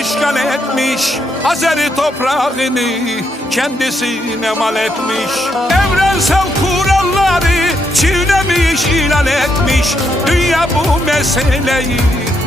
işgal etmiş Azeri toprağını kendisine mal etmiş. Evrensel kuralları çiğnemiş ilan etmiş. Dünya bu meseleyi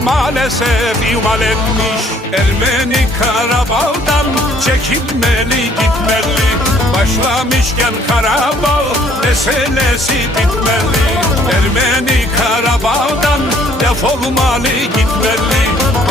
maalesef ihmal etmiş. Ermeni Karabağ'dan çekilmeli gitmeli. Başlamışken Karabağ meselesi bitmeli. Ermeni Karabağ'dan defolmalı gitmeli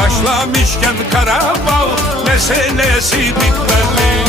Başlamışken Karabağ meselesi bitmeli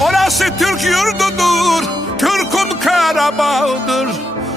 Orası Türk yurdudur, Türk'ün Karabağ'dır.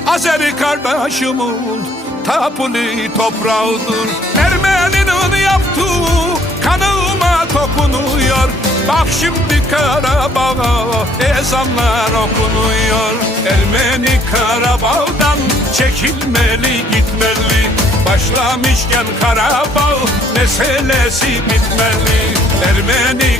Azeri kardeşimin tapulu toprağıdır. Ermeni'nin yaptığı kanıma dokunuyor. Bak şimdi Karabağ'a ezanlar okunuyor. Ermeni Karabağ'dan çekilmeli gitmeli. Başlamışken Karabağ meselesi bitmeli. Ermeni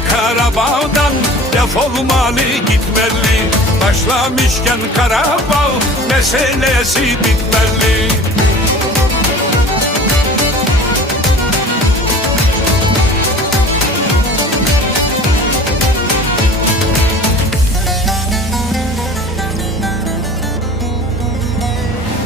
Karabağ'dan defolmalı gitmeli Başlamışken Karabağ meselesi bitmeli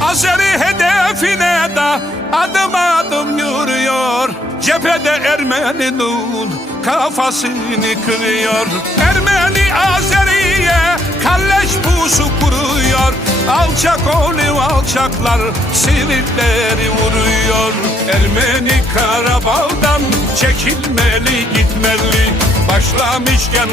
Azeri hedefine de adım adım yürüyor. Cephede Ermeni'nin kafasını kırıyor. Ermeni Azeri'ye kalleş pusu kuruyor. Alçak oğlu alçaklar sivilleri vuruyor. Ermeni Karabağ'dan çekilmeli gitmeli. Başlamışken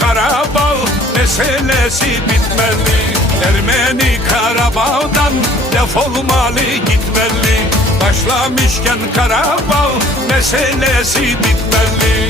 Karabağ meselesi bitmeli. Ermeni Karabağ'dan defolmalı gitmeli. Başlamışken Karabağ meselesi bitmeli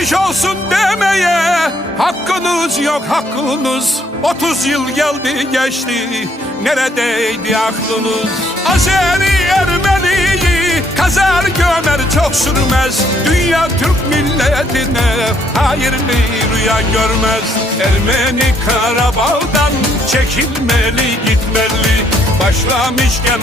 Barış olsun demeye hakkınız yok hakkınız. 30 yıl geldi geçti. Neredeydi aklınız? Azeri Ermeni'yi kazar gömer çok sürmez. Dünya Türk milletine hayırlı rüya görmez. Ermeni Karabağ'dan çekilmeli gitmeli. Başlamışken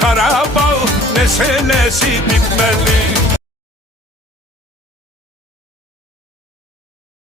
Karabağ meselesi bitmeli